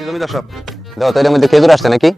জি জমিদার সাহেব। দেখো তো মধ্যে খেজুর আসছে নাকি?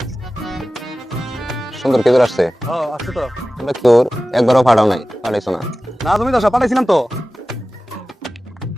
সুন্দর খেজুর আসছে। হ্যাঁ আসছে তো। তোমরা তোর একবারও ফাটাও নাই ফাটাইছো না। না জমিদার সাহেব পাঠাইছিলাম তো।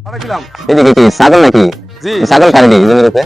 পাঠাইছিলাম এদিকে কি ছাগল নাকি? জি। ছাগল খালি জমির উপরে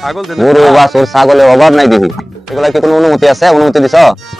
ছাগল দেন গরু বাছুর ছাগলের অভাব নাই দেখি। এগুলা কি কোনো অনুমতি আছে? অনুমতি দিছ?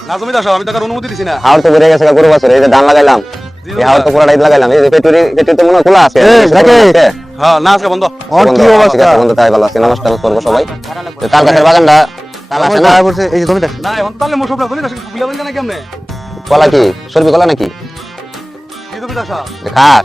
না জমিদার সাহেব আমি তো কারও অনুমতি দিছি না। হাওড় তো বেড়ে গেছে গরু বাছুর এই যে ধান লাগাইলাম। এই হাওড় তো পুরাটাই লাগাইলাম। এই যে পেটুরি পেটুরি তো মনে খোলা আছে। হ্যাঁ না আজকে বন্ধ কি ঠিক অবস্থা? আছে, বন্ধ, তাই ভালো আছে নমস্কার করব সবাই। তো তাল গাছের বাগানটা? তাল আছে না? পড়ছে, এই যে না এখন তাহলে মোসব না কেমনে? কলা কি? সরবি কলা নাকি? খার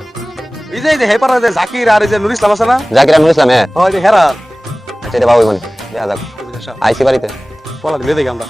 এই যে এই যে হেপার যে জাকির আর এই যে নুর ইসলাম আছে না? জাকির নুর ইসলাম হ্যাঁ। হয় যে হেরা আচ্ছা এটা বাবু মানে দেখা যাক। আইসি বাড়িতে? বলা দিলে দেখি আমরা।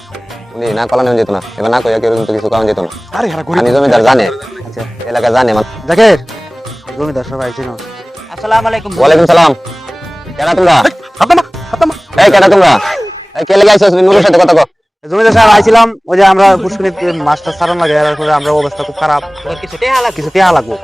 উনি না কলা নেওয়া যেত না। এবার না কইয়া কেউ কিন্তু কিছু কারণ যেত না। আরে হেরা আমি জমিদার জানে। আচ্ছা। এলাকা জানে মানে। জাকির জমিদার সব আইছে না আসসালামু আলাইকুম ওয়ালাইকুম সালাম। কেডা তোমরা? হাতামা হাতামা এই কেডা তোমরা? এই কে লেগে নুরের সাথে কথা কও। জমিদার সাহেব আইছিলাম ওই যে আমরা মাছটা লাগে এর পরে আমরা অবস্থা খুব খারাপ। কিছু টেহা লাগবে? কিছু টেয়া লাগবো।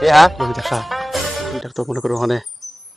কে হ্যাঁ জমিদার সাহেব এটার তো মনে করো অনেক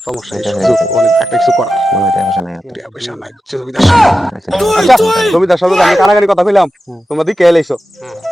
সমস্যা এটা অনেক একটা কিছু করা মনে হয় পয়সা নাই। পয়সা জমিদার সাহেব? আচ্ছা, আচ্ছা জমিদার সাহেব আমি কানাকানি কথা কইলাম তোমরা দিকে এলাইছো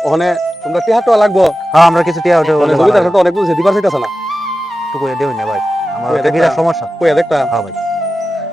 ওখানে তোমরা টিহা লাগবো। হ্যাঁ আমরা কিছু টেয়া মানে জমিদার সাহেব অনেক বুঝে দিবার চাইতাছ না। একটু করে দেই না ভাই। আমার একটা বিরাট সমস্যা। কইয়া দেখতা হ্যাঁ ভাই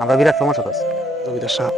আমরা বিরাট সমস্যা আছে। জমিদার সাহেব।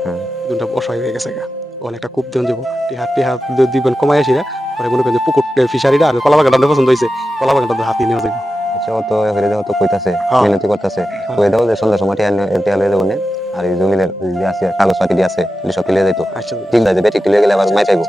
দুটা অসহায় হয়ে গেছে গা। অনেকটা কূপ দেন যাব টিহা টিহা দিবেন কমাই আসি না পরে মনে করেন যে পুকুর ফিশারিটা আর কলা বাগানটা পছন্দ হয়েছে। কলা বাগানটা হাতি নেওয়া যাবে। আচ্ছা ও তো এবারে দেখো তো কইতাছে হ্যাঁ। মিনতি করতেছে। কই দাও যে সন্ধ্যা সময় টিয়া নিয়ে- টিয়া লয়ে যাব নে। আর এই জমিলের যে আছে কাগজ পাতি দিয়ে আছে এগুলি সব লিয়ে যাইতো। আচ্ছা। ঠিক আছে বেটি লিয়ে গেলে আবার মাই চাইব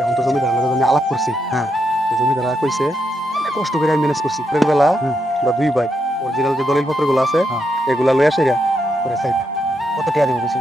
এখন তো জমিদার আমি আলাপ করছি। হ্যাঁ। জমিদার কইছে কষ্ট করে আমি ম্যানেজ করছি। পরের বেলা বা দুই ভাই অরিজিনাল যে দলিল পত্রগুলো আছে হ্যাঁ। এগুলা লই আসে গা পরে চাইবা কত টেয়া দিব বেশি?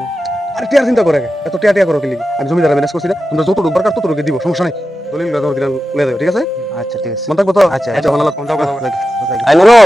আরে টিয়ার চিন্তা করে এত টিয়া টিয়া করো কি লিগি? আমি জমিদার ম্যানেজ করছি না তোমরা যতটুকু দরকার ততটুকু দিব সমস্যা নাই। দলিলগুলো অরিজিনাল লয়ে যাবে ঠিক আছে? আচ্ছা ঠিক আছে। মন থাকব তো আচ্ছা, আচ্ছা। ভালো লাগবে যাও যাও, যাও। আই নুরু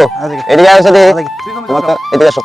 এদিকে আসো দি আচ্ছা, এদিকে আসো।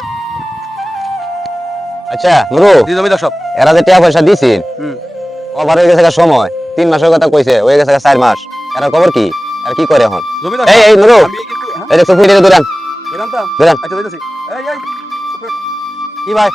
আচ্ছা নুরু। জি জমিদার সব। এরা যে টাকা পয়সা দিছি হুম। ওভার হয়ে গেছে সময়। তিন মাসের কথা কইছে হয়ে গেছে চার মাস। এরা খবর কি? আর কি করে এখন? এই এই নুরু হ্যাঁ? এই দেখছ ফুইরে দূরান। বেরান তো আচ্ছা যাইতাছি এই এই কি ভাই?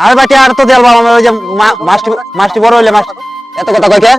আরে ভাই টেয়া তো দেল বাবা আমার ওই যে মা- মাছটি মাছটি বড় হইলে মাছ এত কথা কয় কে।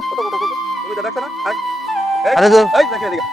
আরে তো এই দেখে এদিকে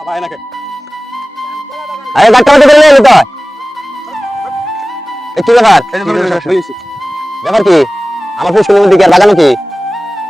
আবার আয় নাকে। আরে গাট্টা মধ্যে করে নিয়ে তো কি ব্যাপার? ব্যাপার? কি? আমার ফুসকুলের মধ্যে কি আর লাগানো কি?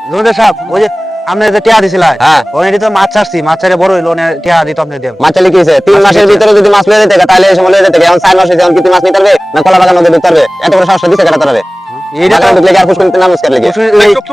জমিদার সাহেব ওই যে আপনি যে টিয়া দিছিলেন হ্যাঁ। ওই তো মাছ ছাড়ছি মাছ চারে বড় হইল ওনে টেয়া দিত আপনি দেব মাছ চালি কি মাসের ভিতরে যদি মাছ লয়ে যেতে তাহলে এই সময় লয়ে যেতে এখন চার মাস হয়েছে এখন কি মাছ নিতে পারবে না কলা বাগান মধ্যে ঢুকতে পারবে এত বড় সাহস দিছে কেন তারবে এইটা তো ঢুকলে আর ফুসকুল নাম মুস্কার লেগে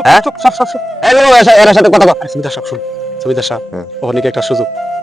হ্যাঁ? সব সব সব এই লোক এর সাথে- কথা বল সুবিধা শুন। জমিদার সাহেব। ওখানে একটা সুযোগ।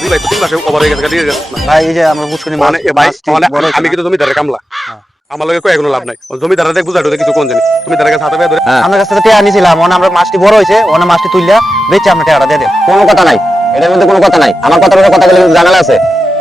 দুই ভাই তিন মাসে ওভার হয়ে গেছে দিয়ে গেছে। ভাই এই যে আমরা পুষ্করি মানে ভাই মানে আমি না। কিন্তু জমিদারের কামলা। হ্যাঁ। আমার লগে কয় কোনো লাভ নাই। জমিদারের দেখ বুঝাটো কিছু কোন জানি। জমিদারের কাছে হাতে ধরে হ্যাঁ। আপনার কাছ থেকে টেয়া নিছিলাম ওনে আমরা মাছটি বড় হইছে ওনে মাছটি তুইলা বেচে আমরা টেয়াটা দিয়ে দেন কোনো কথা নাই। এটার মধ্যে কোনো কথা নাই। আমার কথার কথা জানালা আছে।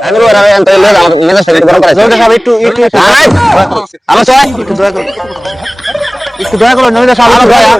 আমি বলব এরা এত লয়ে আমার মেজাজটা কিন্তু গরম করাইছে জমিদার একটু একটু একটু না, নাই। আমার ছয় একটু দয়া করে। একটু দয়া করে জমিদার সাহেব আমার দয়া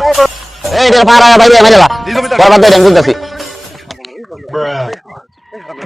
এই এটা পাড়া বাইরে আমি যাবা জি দিয়ে আমি বুঝতেছি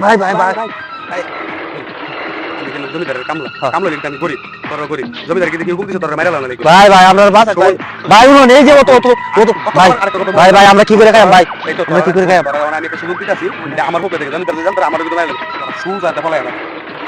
ভাই ভাই ভাই কিন্তু জমিদারের কামলা। কামলা কিন্তু আমি করি তোরা করি জমিদার কিন্তু হুকুম দিছে তোরা মাইরা লাগানো ভাই ভাই আমরা বাস ভাই ভাই উনুন এই যে ও তো ও তো ও তো ভাই ভাই ভাই আমরা কি করে খাই ভাই? আমরা কি করে খাই আমি একটা সুযোগ দিতেছি। আমার পক্ষে থেকে জমিদার জানতে আমার কিন্তু মাইরা সুজ আর ফলাই না।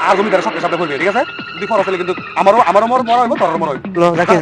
আর জমিদারের সাথে সাথে বলবি ঠিক আছে? যদি খরচ হলে কিন্তু আমারও আমারও মর মর হইব তোর মর হইব। রাখি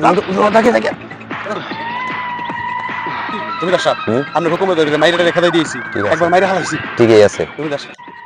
রাখি রাখি সাহেব হুম? আমরা হুকুমে ধরে মাইরে রেখে দিয়ে দিয়েছি। একবার মাইরে হালাইছি ঠিকই আছে। তুমি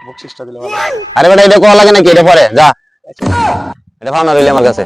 বকশিসটা দিলে ভালো। আরে বেটা এটা কোয়া লাগে নাকি? এটা পরে যা। এটা ভাবনা রইলে আমার কাছে।